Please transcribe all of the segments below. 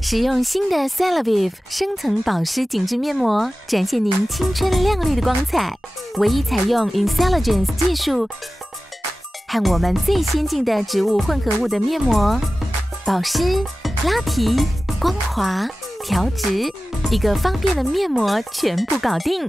使用新的 Celavive 深层保湿紧致面膜，展现您青春靓丽的光彩。唯一采用 Intelligence 技术和我们最先进的植物混合物的面膜，保湿、拉提、光滑、调直，一个方便的面膜全部搞定。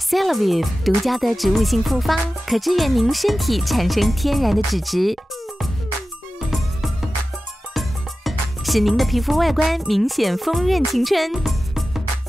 Celavive 独家的植物性复方，可支援您身体产生天然的脂质。使您的皮肤外观明显丰润青春，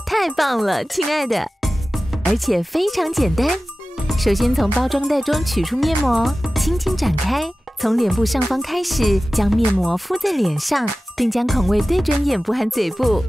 太棒了，亲爱的！而且非常简单。首先从包装袋中取出面膜，轻轻展开，从脸部上方开始，将面膜敷在脸上，并将孔位对准眼部和嘴部，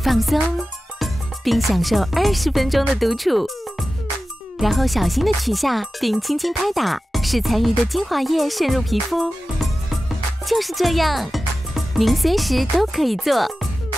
放松，并享受二十分钟的独处。然后小心的取下，并轻轻拍打，使残余的精华液渗入皮肤。就是这样。您随时都可以做，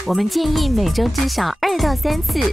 我们建议每周至少二到三次。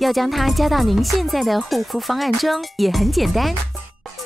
要将它加到您现在的护肤方案中也很简单。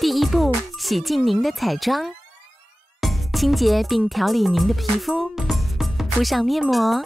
第一步，洗净您的彩妆，清洁并调理您的皮肤，敷上面膜，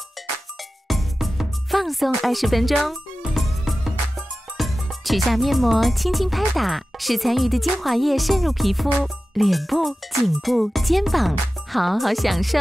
放松二十分钟。取下面膜，轻轻拍打，使残余的精华液渗入皮肤、脸部、颈部、肩膀。好好享受，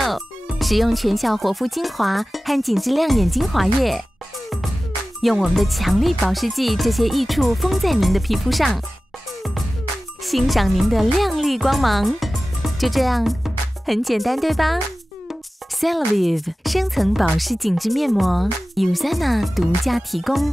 使用全效活肤精华和紧致亮眼精华液，用我们的强力保湿剂，这些益处封在您的皮肤上，欣赏您的亮丽光芒。就这样，很简单，对吧？Celavive 深层保湿紧致面膜，Usana 独家提供。